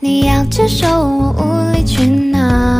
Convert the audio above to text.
你要接受我无理取闹。